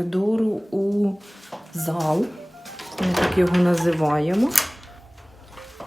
коридору у зал. Ми так його називаємо.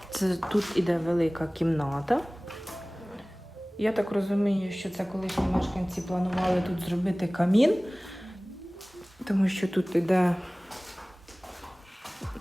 Це тут іде велика кімната. Я так розумію, що це колишні мешканці планували тут зробити камін, тому що тут іде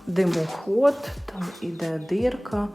димоход, там іде дирка.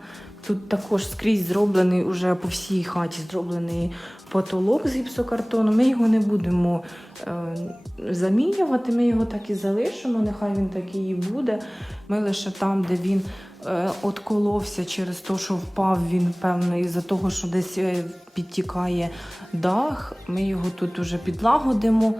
Тут також скрізь зроблений уже по всій хаті зроблений потолок з гіпсокартону. Ми його не будемо е, замінювати, ми його так і залишимо, нехай він такий і буде. Ми лише там, де він е, отколовся через те, що впав він, певно, із-за того, що десь е, підтікає дах. Ми його тут уже підлагодимо,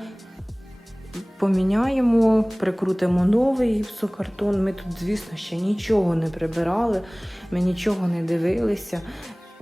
поміняємо, прикрутимо новий гіпсокартон. Ми тут, звісно, ще нічого не прибирали, ми нічого не дивилися.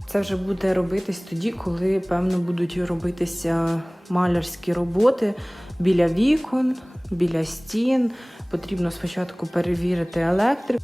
Це вже буде робитись тоді, коли, певно, будуть робитися малярські роботи біля вікон, біля стін. Потрібно спочатку перевірити електрику.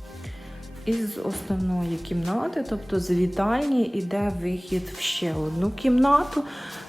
Із основної кімнати, тобто з вітальні, йде вихід в ще одну кімнату.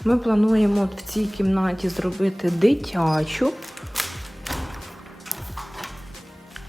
Ми плануємо в цій кімнаті зробити дитячу.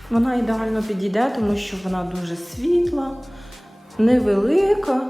Вона ідеально підійде, тому що вона дуже світла, невелика,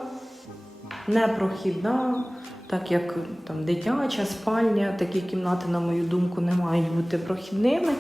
непрохідна, так як там дитяча спальня, такі кімнати, на мою думку, не мають бути прохідними.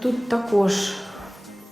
Тут також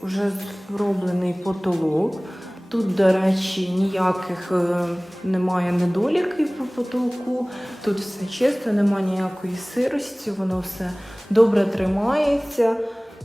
вже зроблений потолок. Тут, до речі, ніяких е, немає недоліків по потолку. Тут все чисто, немає ніякої сирості, воно все добре тримається.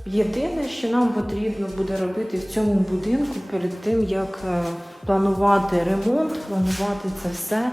Єдине, що нам потрібно буде робити в цьому будинку перед тим, як е, планувати ремонт, планувати це все,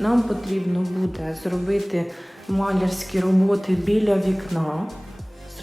нам потрібно буде зробити малярські роботи біля вікна,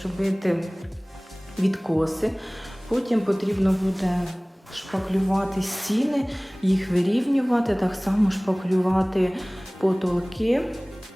зробити відкоси. Потім потрібно буде шпаклювати стіни, їх вирівнювати, так само шпаклювати потолки.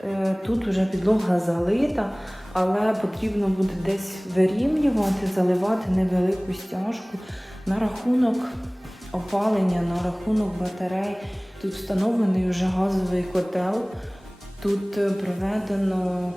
Е, Тут вже підлога залита, але потрібно буде десь вирівнювати, заливати невелику стяжку на рахунок опалення, на рахунок батарей. Тут встановлений вже газовий котел, тут проведено,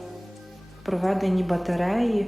проведені батареї.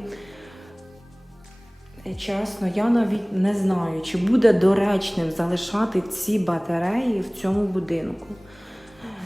Чесно, я навіть не знаю, чи буде доречним залишати ці батареї в цьому будинку.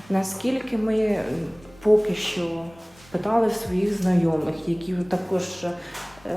Наскільки ми поки що питали своїх знайомих, які також е,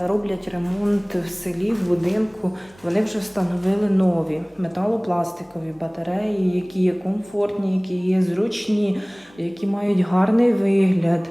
роблять ремонт в селі, в будинку, вони вже встановили нові металопластикові батареї, які є комфортні, які є зручні, які мають гарний вигляд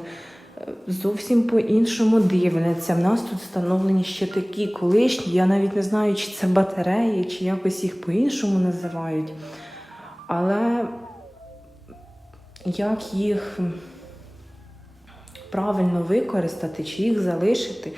зовсім по-іншому дивляться. В нас тут встановлені ще такі колишні. Я навіть не знаю, чи це батареї, чи якось їх по-іншому називають. Але як їх правильно використати, чи їх залишити,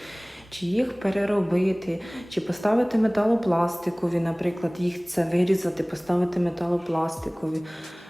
чи їх переробити, чи поставити металопластикові, наприклад, їх це вирізати, поставити металопластикові.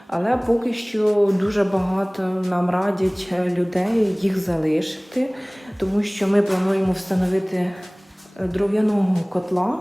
Але поки що дуже багато нам радять е, людей їх залишити, тому що ми плануємо встановити е, дров'яного котла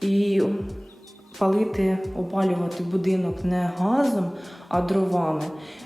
і палити, опалювати будинок не газом, а дровами.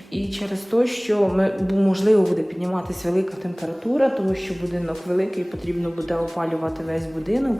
І через те, що ми, можливо буде підніматися велика температура, тому що будинок великий, потрібно буде опалювати весь будинок.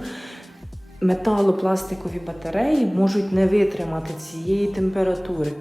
Металопластикові батареї можуть не витримати цієї температури.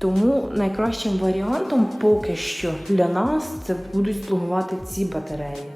Тому найкращим варіантом поки що для нас це будуть слугувати ці батареї.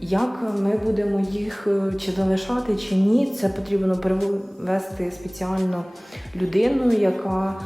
Як ми будемо їх е, чи залишати, чи ні, це потрібно привести спеціально людину, яка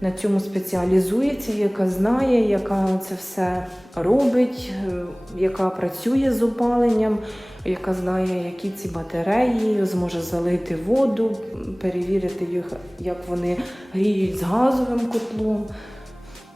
на цьому спеціалізується, яка знає, яка це все робить, е, яка працює з опаленням, яка знає, які ці батареї, зможе залити воду, перевірити їх, як вони гріють з газовим котлом.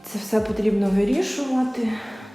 Це все потрібно вирішувати.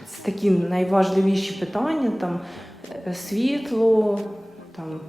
Це такі найважливіші питання, там е, світло, там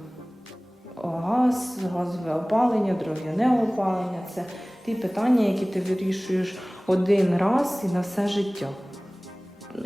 газ, газове опалення, дров'яне опалення. Це ті питання, які ти вирішуєш один раз і на все життя.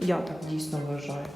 Я так дійсно вважаю.